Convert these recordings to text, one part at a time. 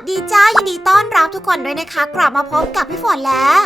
สดีจ้ายินดีต้อนรับทุกคนด้วยนะคะ กลับมาพบกับพี่ฝนแล้ว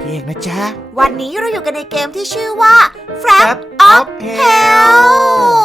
พี่เอกนะจ๊ะ วันนี้เราอยู่กันในเกมที่ชื่อว่า f r a p Flap of of Hell Hell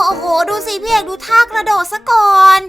โอ้โห ดูสิพี่เอกดูท่ากระโดดซะก่อน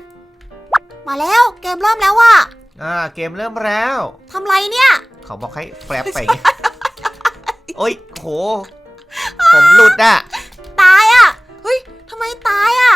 มาแล้วเกมเริ่มแล้วว่ะอ่าเกมเริ่มแล้วทำไรเนี่ย เขาบอกให้แฟลปไปอย่างเงี้ยโอ้ยโห ผมหลุดอะ ตายอะเฮ้ยทำไมตายอะ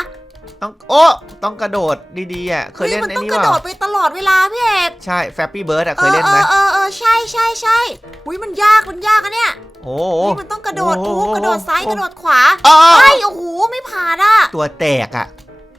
ต้องโอ้ต้องกระโดดดีๆอะเคยเล่นฮ้ไอ้มันต้องนี่กระเปโดล่าดไปตลอดเวลาพี่เอกใช่แฟปปี้เบิร์ดอะเคยเล่นไหมออเออเออใช่ใช่ใช่อุ้ยมันยากมันยากอะเนี่ยโอ้โห นี่มันต้องกระโดดโอ้โอ้โหโหกระโดดซ้ายโอ้โหกระโดดขวาอ้าไอ้ยโอ้โหไม่ผ่านอะตัวแตกอะ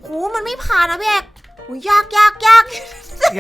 โอ้โหมันไม่ผ่านนะพี่เอกอุ้ยยากยากยาก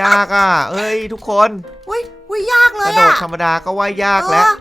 ยากอะเอ้ยทุกคนอุ้ยอุ้ยยากเลกยระโดดอะธรรมดาก็ว่ายากแล้ว เออ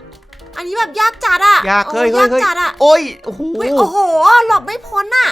อันนี้แบบยากจัดอะยากโอ้เฮ้ยเฮ้ยายกเฮ้ย จัดอะโอ้ยโอ้โห อุ้ยโอ้โหหลบไม่พ้นอะ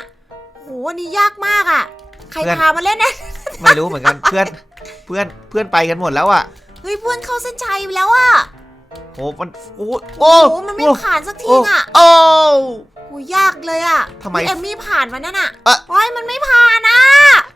โอ้โหอันนี้ยากมากอะ ใครเพื่อน พามาเล่นเนี่ยไม่รู้เหมือนกันเพื่อนเพื่อนเพื่อนไปกันหมดแล้วอะเฮ้ยเพื่อนเข้าเส้นชัยไปแล้วอะโหมันโอ้โอ้โอ้โหมันไม่โอ้ผ่านสักทีโอ้อะโอ้โอ้ยยากเลยอะทำไมพี่เอมมี่ผ่านมานั่นอะเอ๊ะ โอ้ยมันไม่ผ่านอะ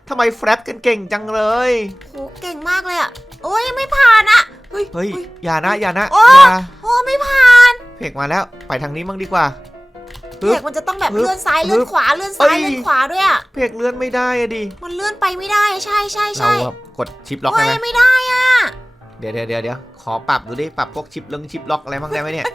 ทำไมแฟลปกันเก่งจังเลยโอ้เก่งมากเลยอะโอ้ยไม่ผ่านอะเฮ้ยเฮ้ยอุ๊ยอย่านะ อย่านะ โอ้อย่าโอ้ไม่ผ่าน เพกมาแล้ว ไปทางนี้มั่งดีกว่า ฮึบเด็กมันจะต้องแบบฮึบเลื่อนซ้ายฮึบเลื่อนขวาเลื่อนซ้ายเอ้ยเลื่อนขวาด้วยอะเพกเลื่อนไม่ได้อะดิมันเลื่อนไปไม่ได้ใช่ใช่เราใช่แบบกดชิปล็อกเฮ้ได้ยไหมไม่ได้อะเดี๋ยวเดี๋ยวเดี๋ยวเดี๋ยวขอปรับดูดิปรับพวกชิปเรื่องชิปล็อกอะไรบ้างได้ไหมเนี่ย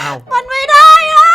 เอ้ามันไม่ได้อะ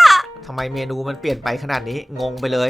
ทำไมเมนูมันเปลี่ยนไปขนาดนี้งงไปเลย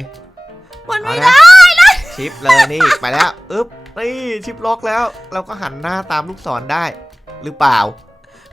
มันไม่เอาได้นะชิปเลยนี่ไปแล้วอึ๊บนี่ชิปล็อกแล้ว เราก็หันหน้าตามลูกศรได้ หรือเปล่า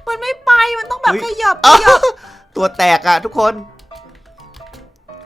มันไม่ไปมันต้องแบบเฮ้ย ขยับขอ้าวยับ ตัวแตกอะทุกคน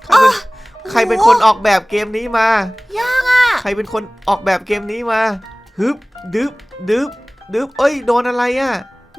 ใครเป็นใครเป็นคนออกแบบเกมนี้มายากอะใครเป็นคนออกแบบเกมนี้มาฮึบดึบดึบดึบเอ้ยโดนอะไรอะ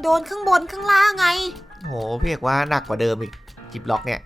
โดนข้างบนข้างล่างไงโหพี่เอกว่าหนักกว่าเดิมอีกจิบล็อกเนี่ย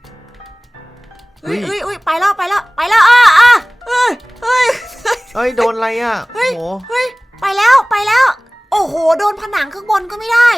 เฮ้ยเฮ้เฮ้ยยเฮ้ยไปแล้วไปแล้วไปแล้วอะอะเฮ้ยเฮ้ยเอ้ยโดนอะไรอะเฮ้ยโหเฮ้ยไปแล้วไปแล้ว โอ้โห โดนผนังข้างบนก็ไม่ได้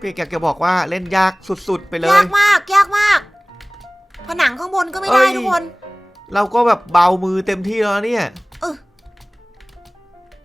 พี่เอกอยากจะบอกว่าเล่นยากสุดๆไปเลยยากมากยากมาก ผนังข้างบนก็ไม่ได้เอ้ย ทุกคน เราก็แบบเบามือเต็มที่แล้วเนี่ย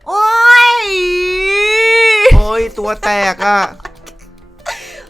โอ้ยโอ้ยตัวแตกอะ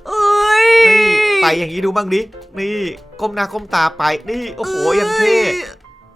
เอ้ยนี่ไปอย่างนี้ดูบ้างดิ นี่ก้มหน้าก้มตาไป นี่โอ้โหยังเท่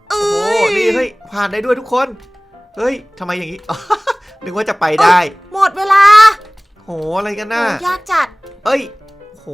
เอ้โอ้โหยนี่เฮ้ยผ่านได้ด้วยทุกคน เฮ้ยทำไมอย่างนี้ นึกว่าจะไปได้ หมดเวลาโหอะไรกันโอ้น่ะยากจัด เอ้ย โห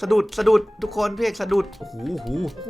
สะดุดสะดุดทุกคนพี่เอกสะดุดโอ้โหโอ้โหโอ้โห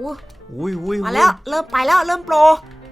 อุ้ยอุ้ยมาแล้ว เริ่มไปแล้วเริ่มโปร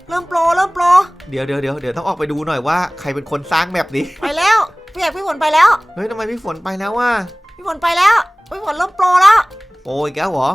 เริ่มโปรเริ่มโปร เดี๋ยวเดี๋ยวเดี๋ยวเดี๋ยวต้องออกไปดูหน่อยว่าใครเป็นคนสร้างแบบนี้ ไปแล้วพี่เอกพี่ฝนไปแล้ว เฮ้ยทำไมพี่ฝนไปแล้วว่าพี่ฝนไปแล้วพี่ฝนเริ่มโปรแล้วโอ้ยแกแล้วเหรอ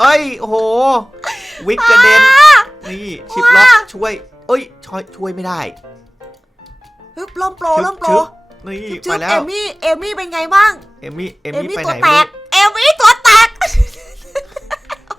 เอ้ยโอ้โห วิกกระเด็น นี่ชิปล็อกช่วย เอ้ยช่วยช่วยไม่ได้ฮึบเริ่มโปรชึบเริ่มโปรชึบ นี่จึ๊ไปบแล้เอวมี่เอมี่เป็นไงบ้างเอมมี่เอมเอมี่มี่ไปตัวไหนแตไม่กรู้เอมี่ตัวแตก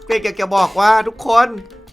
พี่เอกอยากจะบอกว่าทุกคน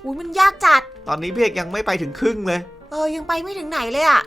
อุ้ยมันยากจัด ตอนนี้พี่เอกยังไม่ไปถึงครึ่งเลย เออยังไปไม่ถึงไหนเลยอะ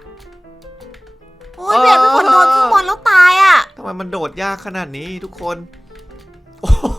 โอ้ยเออเบียกพี่ฝนโดนข้างบนแล้วตายอะทำไมมันโดดยากขนาดนี้ทุกคน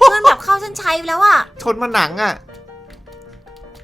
เพื่อนแบบเข้าเส้นชัยไปแล้วอะชนมาหนังอะ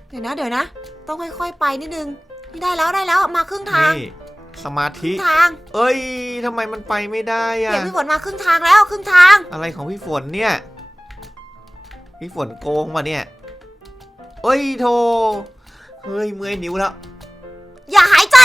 เดี๋ยวนะเดี๋ยวนะ ต้องค่อยๆไปนิดนึงนี่ได้แล้วได้แล้วมาครึ่งทางนี่ สมาธิครึ่งทางเอ้ยทำไมมันไปไม่ได้เบียอะกพี่ฝนมาครึ่งทางแล้วครึ่งทาง อะไรของพี่ฝนเนี่ย พี่ฝนโกงมาเนี่ยเอ้ยโทเฮ้ยเมื่อยนิ้วแล้วอย่าหายใจ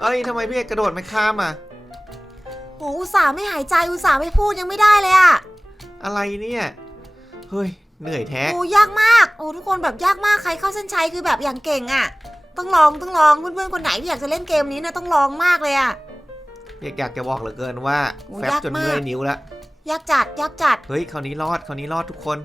เอ้ยทำไมพี่เอกกระโดดไม่ข้ามอะโอ้อุตส่าห์ไม่หายใจอุตส่าห์ไม่พูดยังไม่ได้เลยอะอะไรเนี่ยเฮ้ยเหนื่อยแท้ โอ้ยากมาก โอ้ทุกคนแบบยากมากใครเข้าเส้นชัยคือแบบอย่างเก่งอะ ต้องลองต้องลองเพื่อนๆคนไหนที่อยากจะเล่นเกมนี้นะต้องลองมากเลยอะพี่เอกอยากจะบอกเหลือเกินว่าโอ้แฟบยากจนมากเมื่อยนิ้วแล้วยากจัดยากจัด เฮ้ยคราวนี้รอดคราวนี้รอดทุกคน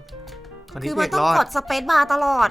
คราวนี้คือพี่มัเอนกต้องรอด กดสเปซบาร์ตลอด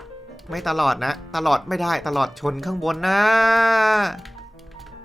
ไม่ตลอดนะ ตลอดไม่ได้ตลอดชนข้างบนนะ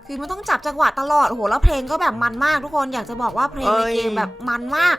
คือมันต้องจับจังหวะตลอดโอ้โหแล้วเพลงก็แบบมันมากทุกคนอยากจะบอกว่าเพลงในเกมแบบมันมาก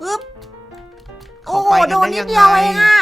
ปึ๊บโอ้เขาโหไปกัโดนนได้นิยัดงเดียวไงเองอะ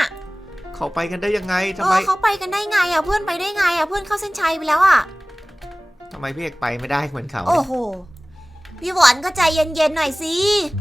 เขาไปกันได้ยังไงเอทำไมอเขาไปกันได้ไงอะเพื่อนไปได้ไงอะเพื่อนเข้าเส้นชัยไปแล้วอะทำไมพี่เอกไปไม่ได้เหมือนเขาโอ้เนี่ยโหพี่ฝนก็ใจเย็นๆหน่อยสิ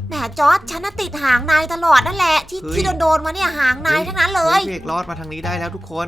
แหมจอร์ดฉันน่ะติดหางนายตลอดนั่นแหละ ที่ที่โดนๆมาเนี่ยหางนายทั้งนั้นเลยพี่เอกรอดมาทางนี้ได้แล้วทุกคน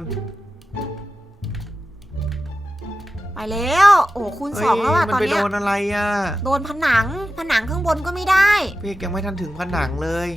ไปแล้ว โอ้คูณสองแล้วอะเฮ้ยตอนมันไปเนี้โดยนอะไรอะโดนผนังผนังข้างบนก็ไม่ได้พี่เอกยังไม่ทันถึงผนังเลย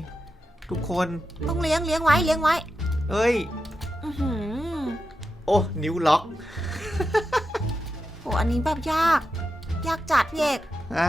ทุกคนต้องเลี้ยงเลี้ยงไว้เลี้ยงไว้ เอ้ย อือหือโอ้นิ้วล็อกโอ้อันนี้แบบยาก ยากจัดพี่เอกนะ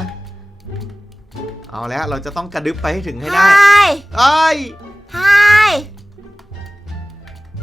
เอาแล้วเราจะต้องกระดึบไปให้ถึงให้ไฮได้เอ้ยไฮ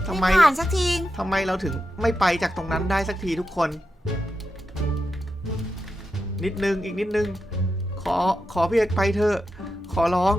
ทำไมผ่านสักทีทำไมเราถึงไม่ไปจากตรงนั้นได้สักทีทุกคน นิดนึงอีกนิดนึง ขอขอพี่เอกไปเถอะขอร้อง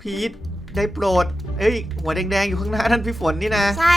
พีท ได้โปรด เอ้ย หัวแดงๆ อยู่ข้างหน้าท่านพี่ฝนนี่นะ ใช่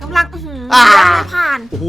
กำลังอื้อหืออ่า ยังไม่ผ่าน โอ้โห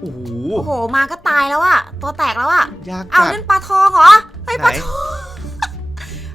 โอ้โห โอ้โห มาก็ตายแล้วอะตัวแตกแล้วอะยากเอาจัด นั่นปลาทองเหรอเฮ้ยไหน ปลาทอง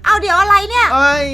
เอาเดี๋ยวอะไรเนี่ย เอ้ย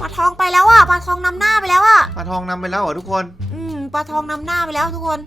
ปลาทองไปแล้วอะปลาทองนำหน้าไปแล้วอะปลาทองนำไปแล้วเหรอทุกคน อืม ปลาทองนำหน้าไปแล้วทุกคน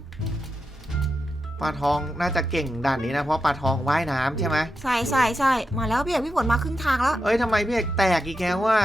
ปลาทองน่าจะเก่งด่านนี้นะเพราะปลาทองว่ายน้ำใช่ไหมใช่ใช่ใช่มาแล้วพี่เอกพี่ฝนมาครึ่งทางแล้ว เอ้ยทำไมพี่เอกแตกอีกแล้วว่า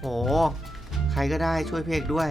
โหใครก็ได้ช่วยพี่เอกด้วย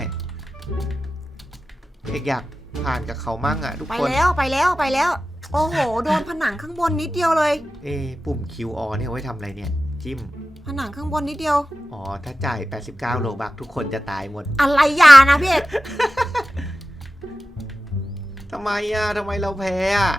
พี่เอกอยากผ่านกับเขามั่งอะทุกไปคนแล้วไปแล้วไปแล้ว โอ้โห โดนผนังข้างบนนิดเดียวเลย เอะปุ่ม QR เนี่ยเอาไว้ทำอะไรเนี่ย จิ้ม ผนังข้างบนนิดเดียว อ๋อ ถ้าจ่าย 89 โลบักทุกคนจะตายหมด อะไรอยานะพี่เอก ทำไมอะทำไมเราแพ้อะ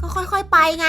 ก็ค่อยๆไปไง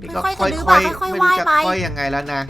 นี่ก็ค่อยๆกค่ระอยดึ๊บๆอะไม่ค่อยๆรู้ว่ายจะไป ค่อยยังไงแล้วนะ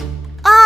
อ้า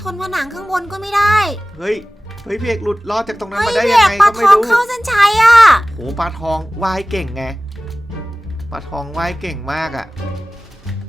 ชนผนังข้างบนก็ไม่ได้เฮ้ย เฮ้ยพี่เอกหลุดรอดจากตรงนั้นเฮ้ยมาได้พี่ยัเองกไงปลาก็ทไม่องรู้เข้าเส้นชัยอะโหปลาทองว่ายเก่งไง ปลาทองว่ายเก่งมากอะ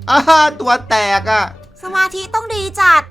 อ่าตัวแตกอะสมาธิต้องดีจัด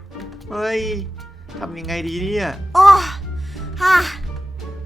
เฮ้ยทำยังไงดีเนี่ย โอ้ฮ่า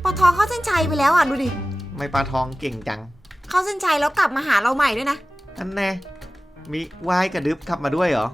ปลาทองเข้าเส้นชัยไปแล้วอะดูดิ ไม่ปลาทองเก่งจังเข้าเส้นชัยแล้วกลับมาหาเราใหม่ด้วยนะอันแน่มีว่ายกระดึบกลับมาด้วยเหรอ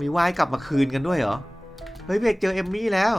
มีว่ายกลับมาคืนกันด้วยเหรอ เฮ้ยพี่เอกเจอเอมมี่แล้ว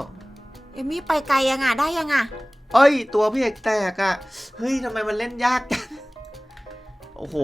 เอมมี่ไปไกลยังอะได้ยังอะเอ้ย ตัวพี่เอกแตกอะเฮ้ยทำไมมันเล่นยากจัง โอ้โห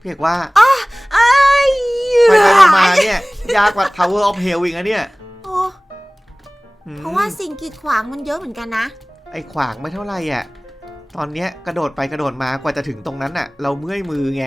พี่เอกว่าเอ้ยไปไปมาๆเนี่ย ยากกว่า Tower of Hell อีกนะเนี่ยโอ้อืมเพราะว่าสิ่งกีดขวางมันเยอะเหมือนกันนะ ไอ้ขวางไม่เท่าไหร่อะ ตอนเนี้ยกระโดดไปกระโดดมากว่าจะถึงตรงนั้นอะ เราเมื่อยมือไง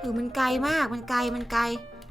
เออมันไกลมากมันไกลมันไกล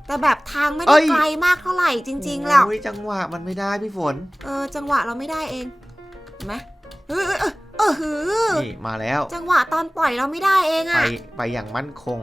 แต่แบบทางไม่เอ้ได้ย ไกลมากเท่าไหร่จริง ๆ แล้ว โอ้ยจังหวะมันไม่ได้พี่ฝน เออจังหวะเราไม่ได้เองเห็นไหมเออเออเออเออหือนี่มาแล้ว จังหวะตอนปล่อยเราไม่ได้เองไปอะไปอย่างมั่นคง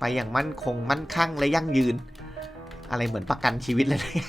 ไปอย่างมั่นคงมั่นคั่งและยั่งยืน อะไรเหมือนประกันชีวิตเลยเนี่ย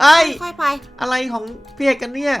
ไอ้ยค่อยๆไปอะไรของพี่เอกกันเนี่ย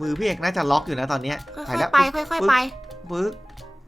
มือพี่เอกน่าจะล็อกอยู่นะตอนเนี้ยค่ไปอยแล้วๆไปค่อยๆไปปึ๊ก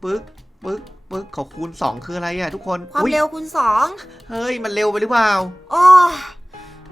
ปึ๊กปึ๊กปึ๊กขอคูณสองคืออะไรอะทุกคนความอุ๊ยเร็วคูณสองเฮ้ยมันเร็วไปหรือเปล่าโอ้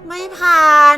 ไม่ผ่าน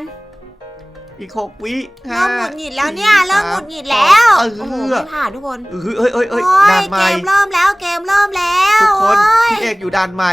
อีกหกวิเริ่มหงุดหงิดแล้วเนี่ยสี่เริ่มหงุดหงิดแล้วเออโอ้โหไม่ผ่านทุกคนเออเอ้ยเอ้ยเอ้ยโอ้ด่ายนใหเกม่มเริ่มแล้วเกมเริ่มแล้วทุกคนโอ้ยพี่เอกอยู่ด่านใหม่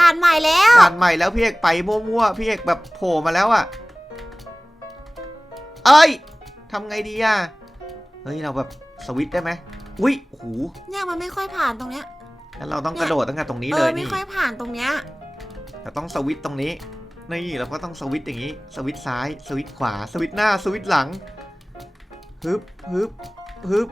ด่านใหม่แล้ว ด่านใหม่แล้วพี่เอกไปมั่วๆพี่เอกแบบโผล่มาแล้วอะเอ้ยทำไงดีอะเฮ้ยเราแบบสวิตช์ได้ไหมอุ้ยโอ้โหเนี่ยมันไม่ค่อยผ่านตรงเนี้ยงั้นเราต้องกระโดดตั้งแต่ตรงนี้เอเลอยไม่นี่ค่อยผ่านตรงเนี้ยเราต้องสวิตช์ตรงนี้ นี่เราก็ต้องสวิตช์อย่างนี้ สวิตช์ซ้าย สวิตช์ขวา สวิตช์หน้า สวิตช์หลัง ฮึบฮึบฮึบ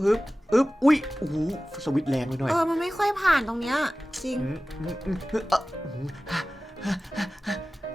ฮึบฮึบอุ้ยโอ้โหสวิตช์แรงไปหน่อยเออ มันไม่ค่อยผ่านตรงเนี้ยจริง อืมอืมอืมเอ่ออืม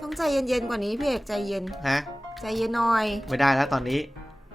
ต้องใจเย็นๆกว่านี้พี่เอกใจเย็น ฮะ ใจเย็นหน่อย ไม่ได้แล้วตอนนี้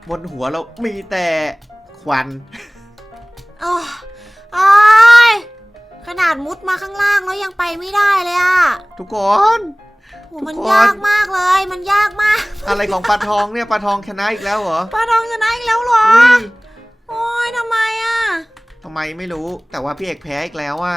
บนหัวเรามีแต่ควัน โอ้โอ้ยขนาดมุดมาข้างล่างแล้วยังไปไม่ได้เลยอะทุกคน โหมันทุกคน ยากมากเลย มันยากมากอะไรของปลาทองเนี่ยปลาทองชนะอีกแล้วเหรอปลาทองชนะอีกแล้วเหรอ อุ้ย โอ้ยทำไมอะทำไมไม่รู้ แต่ว่าพี่เอกแพ้อีกแล้วว่า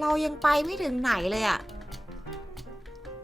เรายังไปไม่ถึงไหนเลยอะ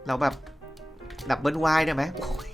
เราแบบดับเบิลวายได้ไหมโอ้ย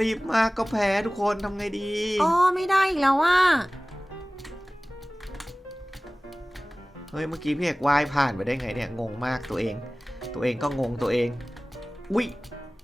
รีบมากก็แพ้ทุกคนทำไงดี อ๋อ ไม่ได้อีกแล้วว่า เฮ้ย เมื่อกี้พี่เอกวายผ่านไปได้ไงเนี่ย งงมากตัวเอง ตัวเองก็งงตัวเอง อุ้ย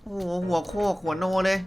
โอ้โหหัวโคกหัวโนเลย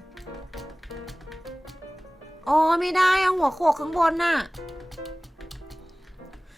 อ๋อไม่ได้อะหัวโขกข้างบนน่ะ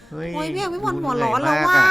เฮ้ยโอ้ยพี่เอกพี่พลดูหัวเหร้อนยแล้วมกว่าะ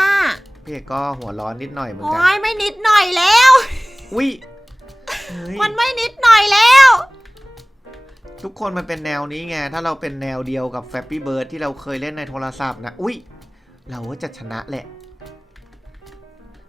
พี่เอกก็หัวร้อนนิดหน่อยเหมือนโอ้กันยไม่นิดหน่อยแล้ว อุ้ยเฮ้ยมันไม่นิดหน่อยแล้ว ทุกคนมันเป็นแนวนี้ไง ถ้าเราเป็นแนวเดียวกับ f ฟ p ปี้เบิร์ดที่เราเคยเล่นในโทรศัพท์นะ อุ้ย เราก็จะชนะแหละ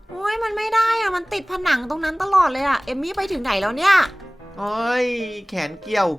โอ้ยมันไม่ได้อะมันติดผนังตรงนั้นตลอดเลยอะเอมมี่ไปถึงไหนแล้วเนี่ย โอ้ย แขนเกี่ยว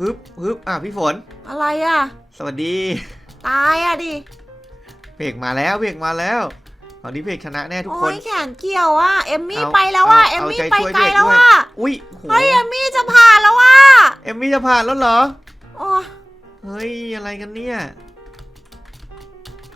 ฮึบฮึบอะพี่ฝน อะไรอะสวัสดี ตายอะดิเพกมาแล้วเพกมาแล้วตอนนี้เพกชนะแน่ทุกคโอ้นยแขนเกี่ยวอะเอมมี่เอาไปแล้วอะเอาเอมมี่เอาใจไปช่วยไกลเด็กแล้วด้วยอะอุ้ยโหเฮ้ยเอมมี่จะผ่านแล้วอะเอมมี่จะผ่านแล้วเหรอโอ้ยเฮ้ยอะไรกันเนี่ย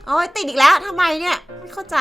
โอ้ยติดอีกแล้วทำไมเนี่ย ไม่เข้าใจ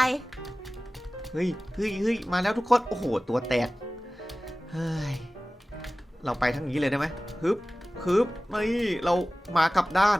เฮ้ยเฮ้ยเฮ้ยมาแล้วทุกคน โอ้โห ตัวแตก เฮ้ย เราไปทั้งนี้เลยได้ไหมฮึบฮึบนี่เรามากลับด้าน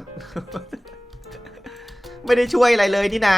ไม่ได้ช่วยอะไรเลยนี่นะ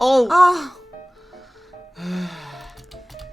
โอ้โอ้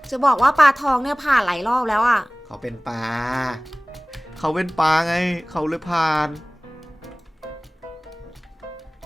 จะบอกว่าปลาทองเนี่ยผ่านหลายรอบแล้วอะเขาเป็นปลา เขาเป็นปลาไง เขาเลยผ่าน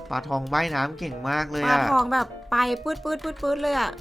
ปลาทองว่ายน้ำเก่งมากเลยปลาอะทองแบบไปปืดปืดปืดปืดเลยอะ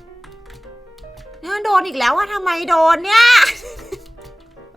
เนี่ยมันโดนอีกแล้วว่าทำไมโดนเนี่ย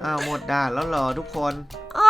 อ้าวหมดด่านแล้วเหรอทุกคนโอ้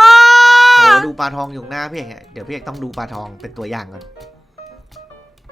โอ้ดูปลาทองอยู่หน้าพี่เอกอะเดี๋ยวพี่เอกต้องดูปลาทองเป็นตัวอย่างก่อน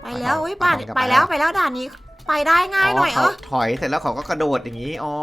ไปแล้วปลาทองอุ้ยปลาปลาทองกลับไปมาแล้วแล้วไปแล้วด่านนี้ไปได้ง่ายหน่อยเอเขาอถอยเสร็จแล้วเขาก็กระโดดอย่างนี้ อ๋อ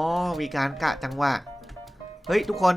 มีการกะจังหวะ เฮ้ยทุกคน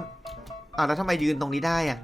อ้าวแล้วทำไมยืนตรงนี้ได้อะ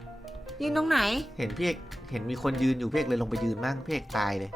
ยืนตรงไหน เห็นพี่เอกเห็นมีคนยืนอยู่พี่เอกเลยลงไปยืนมั่งพี่เอกตายเลย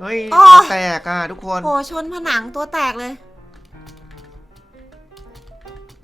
เฮ้ยอ๋อตัวแตกอะทุกคนโหชนผนังตัวแตกเลย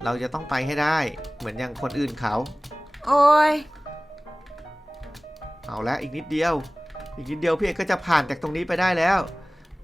เราจะต้องไปให้ได้ เหมือนอย่างคนอื่นเขา โอ้ยเอาละอีกนิดเดียว อีกนิดเดียวพี่เอกก็จะผ่านจากตรงนี้ไปได้แล้ว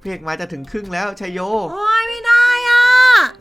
พี่เอกมาจะถึงครึ่งแล้วชัยโย โอ้ยไม่ได้อะ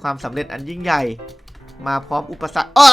ความสำเร็จอันยิ่งใหญ่ มาพร้อมอุปสรรคอ้อ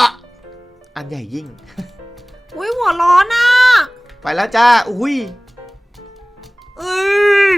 อันใหญ่ยิ่ง อุ้ยหัวร้อนอะ ไปแล้วจ้าอุ้ยเอ้ย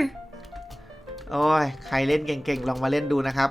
โอ้ยใครเล่นเก่งๆ ลองมาเล่นดูนะครับ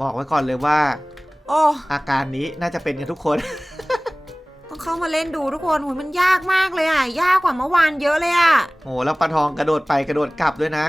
บอกไว้ก่อนเลยว่า โอ้อาการนี้น่าจะเป็นกันทุกคน ต้องเข้ามาเล่นดูทุกคนโหยมันยากมากเลยอะ ยากกว่าเมื่อวานเยอะเลยอะ โอ้แล้วปลาทองกระโดดไปกระโดดกลับด้วยนะ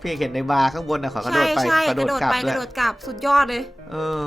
พี่เห็นในบาร์ข้างบนนะขอกระโดใช่ดไปใช่กระกโดระดโดดกลับไปด้กวยระโดดกลับสุดยอดเลยเออ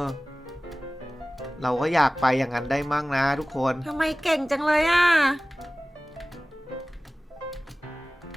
เราก็อยากไปอย่างนั้นได้มั่งนะทุกคน ทำไมเก่งจังเลยอะ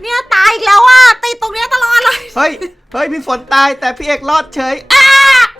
เนี่ยตายอีกแล้วอะติดตรงเนี้ยตลอดเลย เฮ้ย เฮ้ยพี่ฝนตายแต่พี่เอกรอดเฉยเอ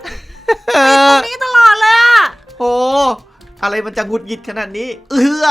ติด ตรองนี้ตลอดเลยอะโหอะไรมันจะหงุดหงิดขนาดนี้ เออ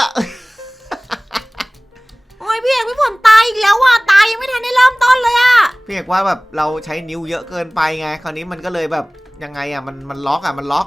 โอ้ยพี่เอกพี่ฝนตายอีกแล้วอะตายยังไม่ทันได้เริ่มต้นเลยอะพี่เอกว่าแบบเราใช้นิ้วเยอะเกินไปไง คราวนี้มันก็เลยแบบยังไงอะมันมันล็อกอะมันล็อก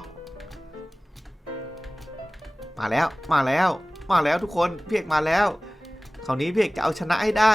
มาแล้วมาแล้ว มาแล้วทุกคนพี่เอกมาแล้ว คราวนี้พี่เอกจะเอาชนะให้ได้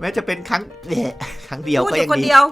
แม้จะเป็นครั้งแหละครั้งเดียวพูดก็อยู่ยังคนดีเดียว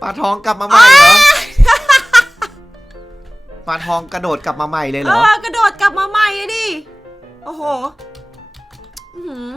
ปลาทองกลับมาใหม่เหรอ ปลาทองกระโดดกลับมาใหม่เลยเหเอรออกระโดดกลับมาใหม่อะดิ โอ้โห อื้อหือ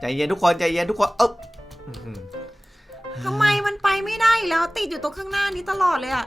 ใจเย็นทุกคนใจเย็นทุกคนเอ๊บอื้อหือทำไมมันไปไม่ได้อีกแล้วติดอยู่ตรงข้างหน้านี้ตลอดเลยอะ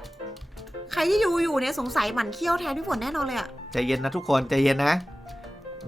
ใครที่อยู่อยู่เนี่ยสงสัยหมันเขี้ยวแทนพี่ฝนแน่นอนเลยอะใจเย็นนะทุกคนใจเย็นนะ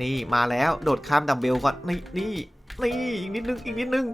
นี่มาแล้วโดดข้ามดัมเบลก่อนนี่นี่นี่อีกนิดนึงอีกนิดนึง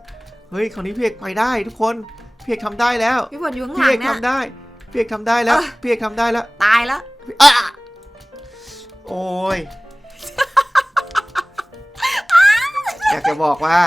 เฮ้ยคราวนี้พี่เอกไปได้ทุกคนพี่เอกทำได้แล้วพี่ฝนอยู่ข้างพี่หลัเองกเนี่ยทำได้ พี่เอกทำได้แล้วเอ้ยพี่เอกทำได้แล้วตายแล้วอะโอ้ย อยากจะบอกว่า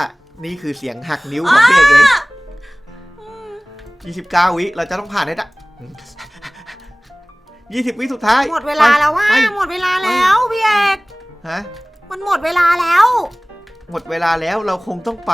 นี่คือเสียงหักนิ้วของพี่เอกเอง29 วิเราจะต้องผ่านให้ได้20วิสุดท้าย หมดเวลาแล้วว่าไปหมดเวลาแล้วพี่เอกฮะ มันหมดเวลาแล้ว หมดเวลาแล้วเราคงต้องไป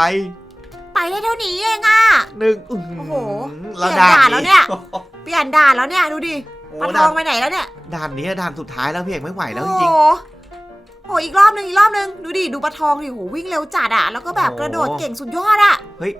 ไปได้เท่านี้เองอะ หนึ่งอื้อหืโอ้โหเราเปลี่ยนด่านด่านแล้วเนี่ยโอ้โหเปลี่ยนด่านแล้วเนี่ยดูดิโอ้ปลาทด่าอนงไปไหนแล้วเนี่ยด่านนี้ด่านสุดท้ายแล้วพี่เอกไม่ไหวแล้วจโอ้ริงโหโหอีกรอบหนึ่งอีกรอบหนึ่งดูดิดูปลาทองดิโหวิ่งเร็วจัดอะแล้วก็แบบโอ้กระโดดเก่งสุดยอดอะๆเฮ้ย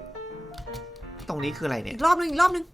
ตรงนี้คืออะไรเนี่ยอีกรอบหนึ่งอีกรอบหนึ่ง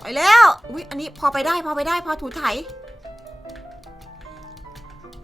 ไปแล้วอุ้ยอันนี้พอไปได้พอไปได้พอถูไถ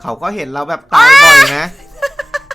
เขาก็เห็นเราแบบตายบ่อยนะ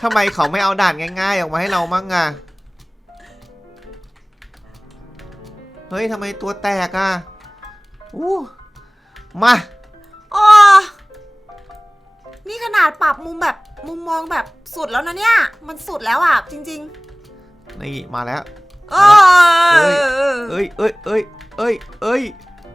ทำไมเขาไม่เอาด่านง่ายๆ ออกมาให้เรามั่งอะเฮ้ยทำไมตัวแตกอะอู้มาอ๋อนี่ขนาดปรับมุมแบบมุมมองแบบสุดแล้วนะเนี่ย มันสุดแล้วอะ จริงนี่มาแล้วเอ้ยเอ้ยเอ้ยเอ้ยเอ้ยเอ้ย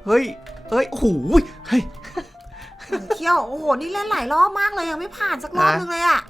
เฮ้ยเอ้ยโอ้โหเฮ้ยมันเที่ยว โอ้โห นี่เล่นหลายรอบมากเลยยังไม่ผ่านสักรอบฮะนึงเลยอะ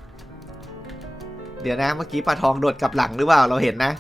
เดี๋ยวนะเมื่อกี้ปลาทองโดดกลับหลังหรือเปล่าเราเห็นนะ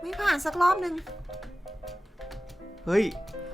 ไม่ผ่านสักรอบนึงเฮ้ย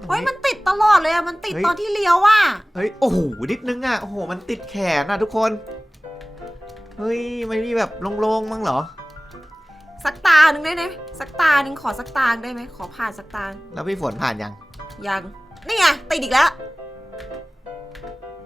เฮ้ยมันติดตลอดเลยอะมันติดเฮ้ย ตอนที่เลี้ยวว่ะเฮ้ยโอ้โหนิดนึงอะโอ้โหมันติดแขนอะทุกคนเฮ้ยไม่มีแบบโล่งๆมั้งเหรอ สักตาหนึ่งได้ไหมสักตาหนึ่งขอสักตาได้ไหมขอผ่านสักตา แล้วพี่ฝนผ่านยังยังนี่ไงติดอีกแล้ว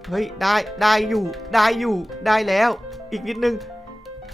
เฮ้ยได้ได้อยู่ได้อยู่ได้แล้ว อีกนิดนึง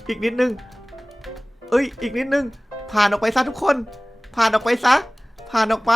อีกนิดนึง เอ้ย อีกนิดนึง ผ่านออกไปซะทุกคน ผ่านออกไปซะ ผ่านออกไป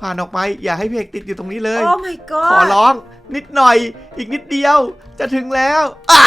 ผ่านออกไปอย่าให้เพกติดอยู่ตรงนี้เลย โอ้ my ขอ god ร้อง นิดหน่อย อีกนิดเดียว จะถึงแล้วอ้า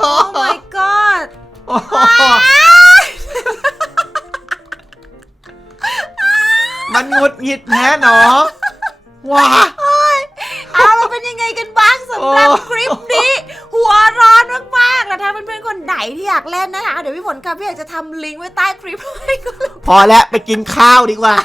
โอ้ my god โอ้โหมันหงุดหงิดแพ้หนอว้า เอาเราเป็นยังไงกันบ้างสำหรับโอ้คลิปนี้ หัวร้อนมากๆแล้วถ้าเพื่อนๆคนไหนที่อยากเล่นนะคะเดี๋ยวพี่ฝนกับพี่อยากจะทำลิงก์ไว้ใต้คลิปให้ก็แล้วพอแล้วไปกินข้าวดีกว่า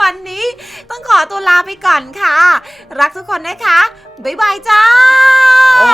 วันนี้ต้องขอตัวลาไปก่อนค่ะ รักทุกคนนะคะบ๊ายบายจ้าโอ้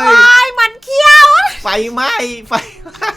ยบายมันเขี้ยวไฟไหม้ไฟไหม้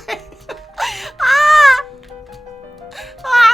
อะ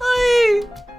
เฮ้ย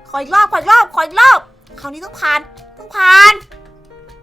ขออีกรอบขออีกรอบขออีกรอบคราวนี้ต้องผ่านต้องผ่าน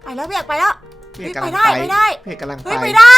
ไปแล้วพี่อยากไปแล้วเพเฮ้กยกำไปลังได้ไปไปได้เพกกำลังเฮ้ยไปไปได้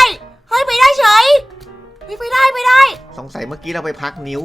เฮ้ยไปได้เฉยเฮ้ยไปได้ไปได้ สงสัยเมื่อกี้เราไปพักนิ้ว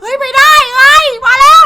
เฮ้ยไปได้ไงมาแล้ว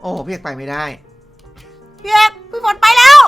โอ้เพกไปไม่ได้พี่เอกพี่ฝนไปแล้ว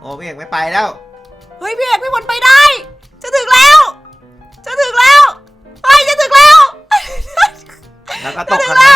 โอ้เพกไม่ไปแล้ว เฮ้ยพี่เอกพี่ฝนไปได้ จะถึงแล้ว จะถึงแล้วเฮ้ยจะถึงแล้ว แล้วก็ตกข้างหน้า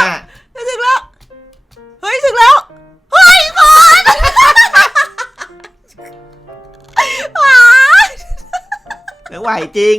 จริง